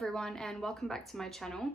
everyone and welcome back to my channel.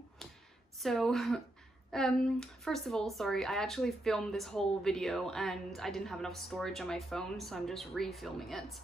So um, first of all, sorry, I actually filmed this whole video and I didn't have enough storage on my phone so I'm just refilming it.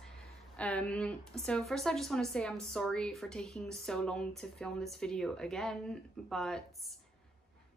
Um, so first I just want to say I'm sorry for taking so long to film this video again but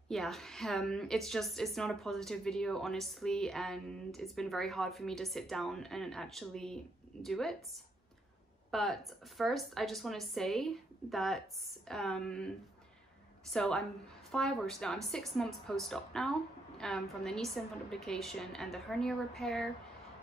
yeah, um, it's just, it's not a positive video honestly and it's been very hard for me to sit down and actually do it. But first I just want to say that um, so I'm five or no, I'm six months post-op now um, from the Nissen fundoplication and the hernia repair.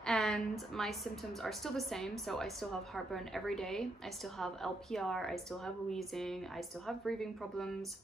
And my symptoms are still the same so I still have heartburn every day. I still have LPR I still have wheezing I still have breathing problems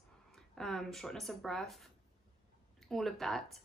um, shortness of breath all of that.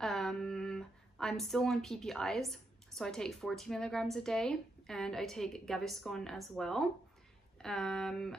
Um, I'm still on PPIs so I take 40 milligrams a day and I take Gaviscon as well. Um,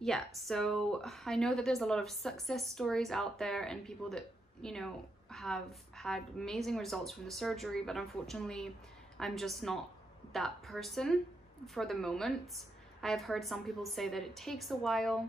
yeah, so I know that there's a lot of success stories out there and people that, you know, have had amazing results from the surgery, but unfortunately, I'm just not that person for the moment. I have heard some people say that it takes a while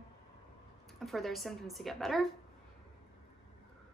for their symptoms to get better,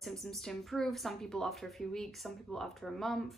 symptoms to improve, some people after a few weeks, some people after a month,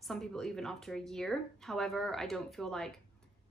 some people even after a year. However, I don't feel like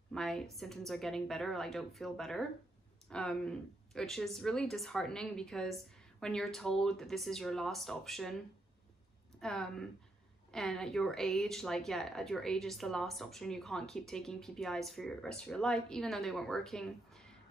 my symptoms are getting better, I don't feel better um, which is really disheartening because when you're told that this is your last option um, and at your age, like yeah, at your age is the last option, you can't keep taking PPIs for the rest of your life, even though they weren't working,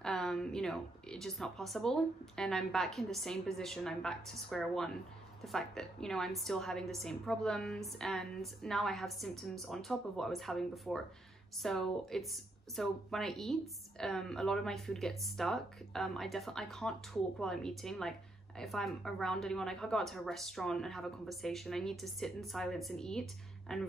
um, you know, it's just not possible. And I'm back in the same position, I'm back to square one. The fact that, you know, I'm still having the same problems and now I have symptoms on top of what I was having before. So it's so when I eat, um, a lot of my food gets stuck. Um, I definitely I can't talk while I'm eating. Like if I'm around anyone, I can't go out to a restaurant and have a conversation. I need to sit in silence and eat and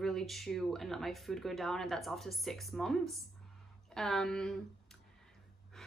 really chew and let my food go down. And that's after six months. Um,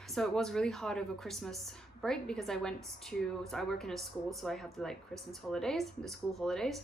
so it was really hard over Christmas break because I went to so I work in a school, so I have the like Christmas holidays, the school holidays,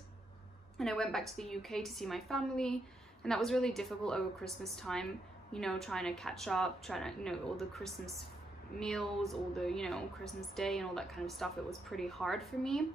and I went back to the UK to see my family, and that was really difficult over Christmas time you know, trying to catch up, trying to, you know, all the Christmas meals, all the, you know, Christmas Day and all that kind of stuff. It was pretty hard for me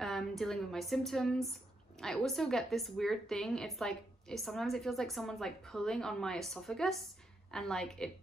um, dealing with my symptoms. I also get this weird thing. It's like, it, sometimes it feels like someone's like pulling on my esophagus and like it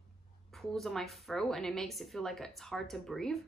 pulls on my throat and it makes it feel like it's hard to breathe,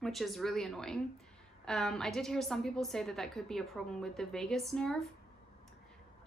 which is really annoying. Um, I did hear some people say that that could be a problem with the vagus nerve.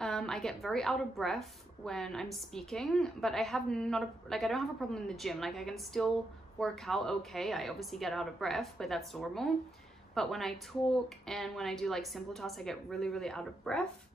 Um, I get very out of breath when I'm speaking, but I have not a, like I don't have a problem in the gym. Like I can still work out okay. I obviously get out of breath, but that's normal. But when I talk and when I do like simple tasks, I get really, really out of breath.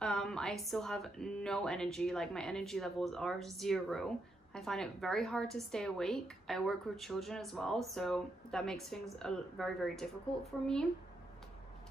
Um, I still have no energy. Like my energy levels are zero. I find it very hard to stay awake. I work with children as well, so that makes things very, very difficult for me.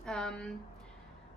Um,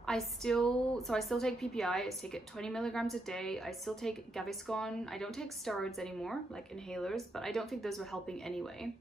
I still, so I still take PPI, I take it 20 milligrams a day. I still take Gaviscon. I don't take steroids anymore, like inhalers, but I don't think those were helping anyway.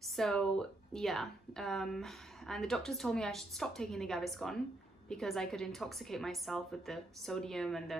So yeah, um, and the doctors told me I should stop taking the Gaviscon because I could intoxicate myself with the sodium and the,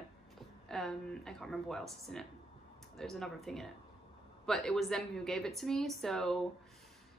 um, I can't remember what else is in it. There's another thing in it. But it was them who gave it to me, so,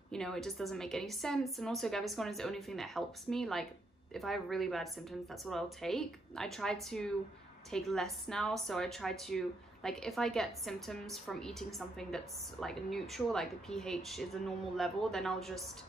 you know, it just doesn't make any sense. And also Gaviscon is the only thing that helps me. Like, if I have really bad symptoms, that's what I'll take. I try to take less now, so I try to like if I get symptoms from eating something that's like neutral, like the pH is a normal level, then I'll just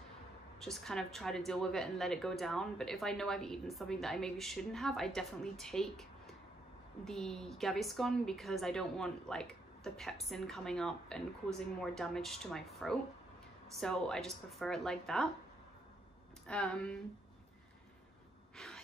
just kind of try to deal with it and let it go down. But if I know I've eaten something that I maybe shouldn't have, I definitely take the Gaviscon because I don't want like the pepsin coming up and causing more damage to my throat. So I just prefer it like that. Um,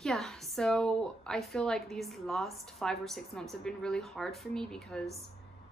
yeah, so I feel like these last five or six months have been really hard for me because,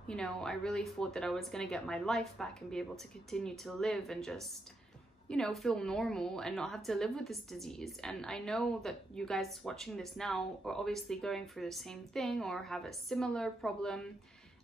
you know, I really thought that I was going to get my life back and be able to continue to live and just, you know, feel normal and not have to live with this disease. And I know that you guys watching this now are obviously going through the same thing or have a similar problem.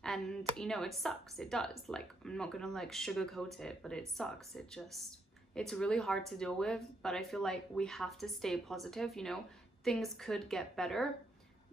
And, you know, it sucks. It does. Like, I'm not going to like sugarcoat it, but it sucks. It just it's really hard to deal with, but I feel like we have to stay positive, you know, things could get better.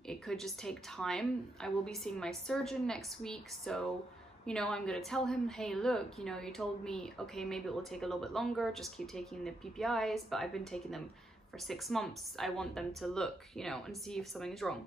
It could just take time. I will be seeing my surgeon next week, so you know, I'm gonna tell him, hey, look, you know, you told me, okay, maybe it will take a little bit longer, just keep taking the PPIs, but I've been taking them for six months. I want them to look, you know, and see if something is wrong.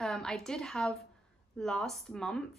Um, I did have last month,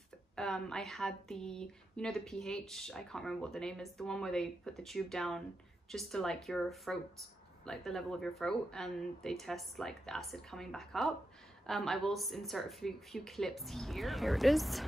um, I had the, you know, the pH, I can't remember what the name is, the one where they put the tube down just to like your throat, like the level of your throat, and they test like the acid coming back up. Um, I will insert a few, few clips here. Here it is.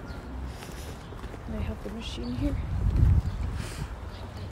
I have the machine here.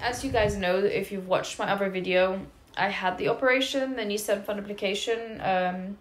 As you guys know, if you've watched my other video, I had the operation, the Nissen fundoplication, um,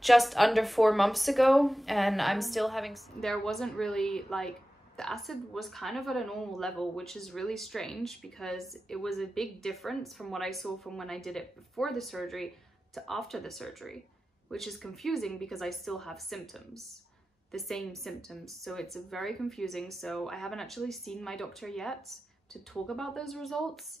just under four months ago, and I'm still having. There wasn't really like the acid was kind of at a normal level, which is really strange because it was a big difference from what I saw from when I did it before the surgery to after the surgery, which is confusing because I still have symptoms the same symptoms. So it's very confusing. So I haven't actually seen my doctor yet to talk about those results,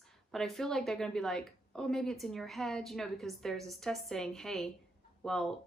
but I feel like they're going to be like, oh, maybe it's in your head, you know, because there's this test saying, hey, well,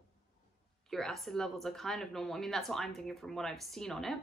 your acid levels are kind of normal. I mean, that's what I'm thinking from what I've seen on it,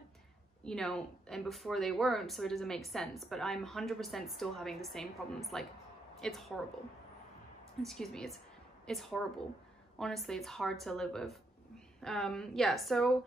you know, and before they weren't, so it doesn't make sense. But I'm 100% still having the same problems. Like, it's horrible. Excuse me, it's it's horrible. Honestly, it's hard to live with. Um, yeah, so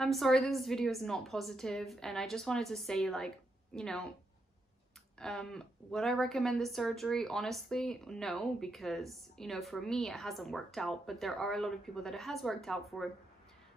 I'm sorry this video is not positive and I just wanted to say like, you know, um, would I recommend the surgery? Honestly, no, because, you know, for me, it hasn't worked out, but there are a lot of people that it has worked out for.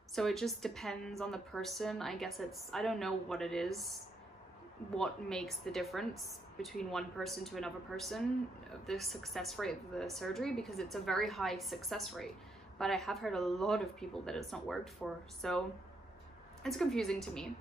So it just depends on the person. I guess it's, I don't know what it is, what makes the difference between one person to another person, the success rate of the surgery, because it's a very high success rate. But I have heard a lot of people that it's not worked for. So it's confusing to me.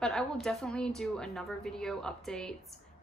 But I will definitely do another video update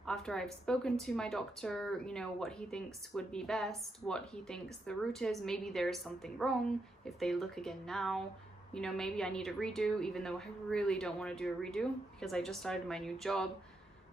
after I've spoken to my doctor, you know, what he thinks would be best, what he thinks the route is. Maybe there's something wrong if they look again now. You know, maybe I need a redo, even though I really don't want to do a redo because I just started my new job.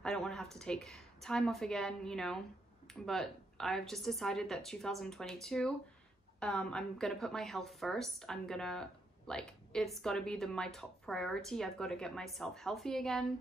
I don't want to have to take time off again, you know, but I've just decided that 2022, um, I'm going to put my health first. I'm going to like it's got to be the my top priority i've got to get myself healthy again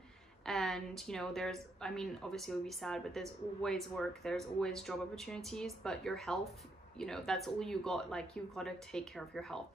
and you know there's i mean obviously it would be sad but there's always work there's always job opportunities but your health you know that's all you got like you've got to take care of your health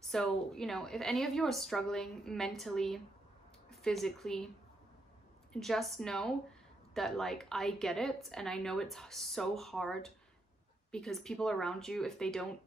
so you know if any of you are struggling mentally physically just know that like i get it and i know it's so hard because people around you if they don't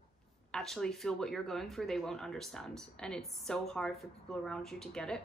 actually feel what you're going through, they won't understand. And it's so hard for people around you to get it.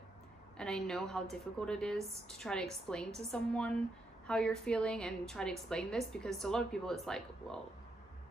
And I know how difficult it is to try to explain to someone how you're feeling and try to explain this because to a lot of people it's like, well,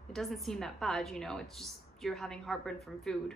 it doesn't seem that bad, you know, it's just you're having heartburn from food.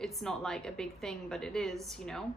It's not like a big thing, but it is, you know.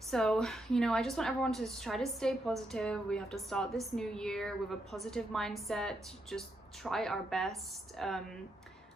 So, you know, I just want everyone to try to stay positive. We have to start this new year with a positive mindset, just try our best. Um,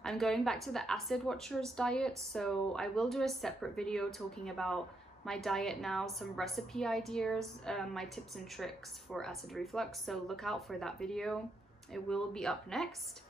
I'm going back to the Acid Watchers diet, so I will do a separate video talking about my diet now, some recipe ideas, um, my tips and tricks for acid reflux, so look out for that video. It will be up next.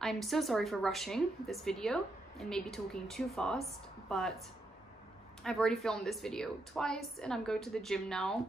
I'm so sorry for rushing this video and maybe talking too fast, but I've already filmed this video twice and I'm going to the gym now.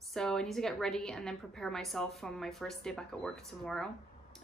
So I need to get ready and then prepare myself for my first day back at work tomorrow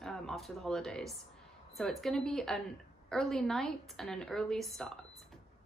um, after the holidays. So it's gonna be an early night and an early start.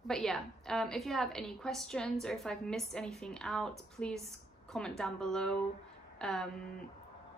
But yeah, um, if you have any questions or if I've missed anything out, please comment down below. Um,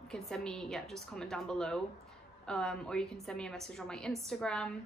you can send me, yeah, just comment down below. Um, or you can send me a message on my Instagram.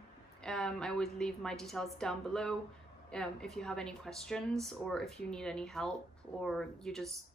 Um, I would leave my details down below um, if you have any questions or if you need any help or you just,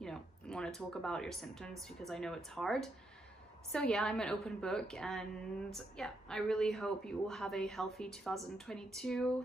you know, want to talk about your symptoms because I know it's hard. So yeah, I'm an open book and yeah, I really hope you will have a healthy 2022